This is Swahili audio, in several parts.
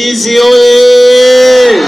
Mbalizi oye!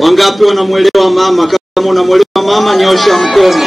Wangapi wanamwelewa mama? Kama unamwelewa mama, nyosha mkono.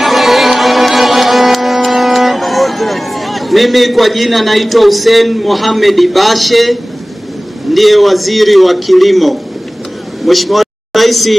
Mimi kwa jina naitwa Hussein Mohamed Bashe, ndiye waziri wa kilimo. Mheshimiwa Rais,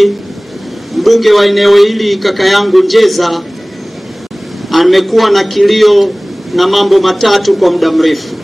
mbunge wa eneo hili kaka yangu Njeza amekuwa na kilio na mambo matatu kwa muda mrefu.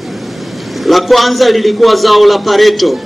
La kwanza lilikuwa zao la pareto.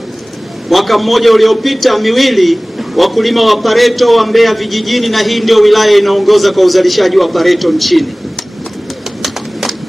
Mwaka mmoja uliopita miwili, wakulima wa pareto wa Mbeya vijijini, na hii ndio wilaya inaongoza kwa uzalishaji wa pareto nchini,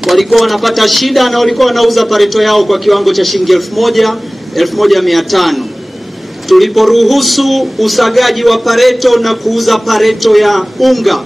walikuwa wanapata shida na walikuwa wanauza pareto yao kwa kiwango cha shilingi elfu moja elfu moja mia tano. Tuliporuhusu usagaji wa pareto na kuuza pareto ya unga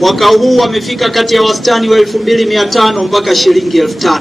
mwaka huu wamefika kati ya wastani wa 2500 mpaka shilingi 3000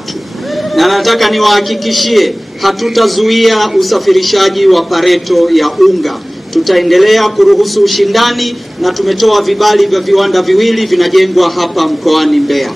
na nataka niwahakikishie hatutazuia usafirishaji wa pareto ya unga. Tutaendelea kuruhusu ushindani na tumetoa vibali vya viwanda viwili vinajengwa hapa mkoani Mbeya.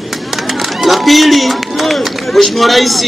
La pili, Mheshimiwa Rais,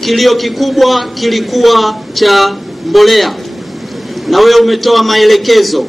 kilio kikubwa kilikuwa cha mbolea na wewe umetoa maelekezo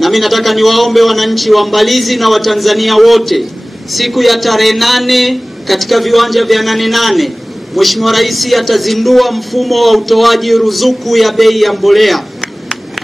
na mimi nataka niwaombe wananchi wa Mbalizi na Watanzania wote siku ya tarehe nane katika viwanja vya nane nane Mheshimiwa Rais atazindua mfumo wa utoaji ruzuku ya bei ya mbolea.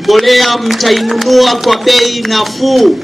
Mbolea mtainunua kwa bei nafuu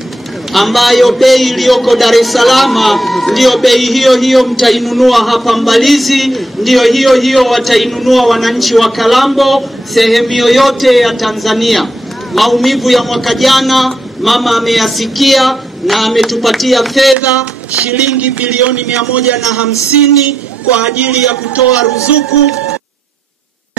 ambayo bei iliyoko Dar es Salaam ndiyo bei hiyo hiyo mtainunua hapa Mbalizi, ndiyo hiyo hiyo watainunua wananchi wa Kalambo, sehemu yoyote ya Tanzania. Maumivu ya mwaka jana mama ameyasikia na ametupatia fedha shilingi bilioni mia moja na hamsini kwa ajili ya kutoa ruzuku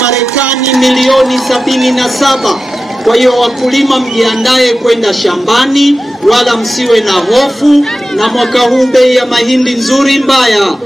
Marekani milioni sabini na saba. Kwa hiyo wakulima, mjiandae kwenda shambani, wala msiwe na hofu. Na mwaka huu bei ya mahindi nzuri mbaya,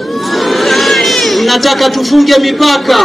mnataka tufunge mipaka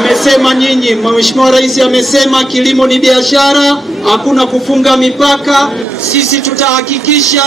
Mmesema nyinyi, Mheshimiwa Rais amesema kilimo ni biashara, hakuna kufunga mipaka. Sisi tutahakikisha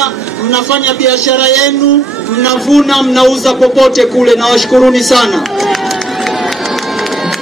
mnafanya biashara yenu, mnavuna, mnauza popote kule. Nawashukuruni sana.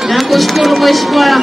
Nakushukuru Mheshimiwa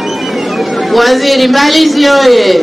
Waziri. Mbalizi oye!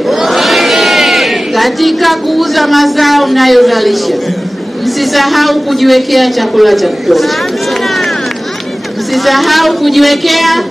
Katika kuuza mazao mnayozalisha, msisahau kujiwekea chakula cha kutosha. Msisahau kujiwekea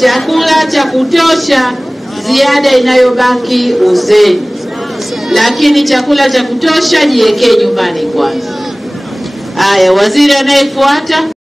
chakula cha kutosha, ziada inayobaki uzeni, lakini chakula cha kutosha jiwekee nyumbani kwanza. Haya, waziri anayefuata.